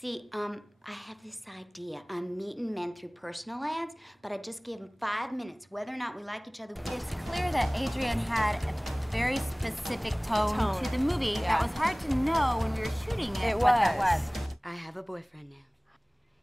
See, um, I have this idea. I'm meeting men through personal ads, but I just give them five minutes, whether or not we like each other. It's clear that Adrienne had a very specific tone, Tone. to the movie Yeah. that was hard to know when we were shooting it, It what that was. was. I have a boyfriend now.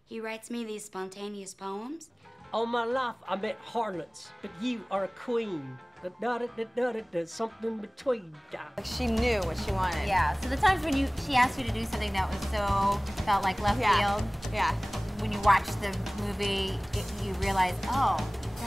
He writes me these spontaneous poems. All my life I met harlots, but you are a queen. Da da da da da da something between. Like she knew what she wanted. Yeah, so the times when you she asked you to do something that was so felt like left Yeah. field, Yeah. when you watched the movie, it, you realized, oh,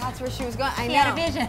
That's where she was going. I she know. had a vision.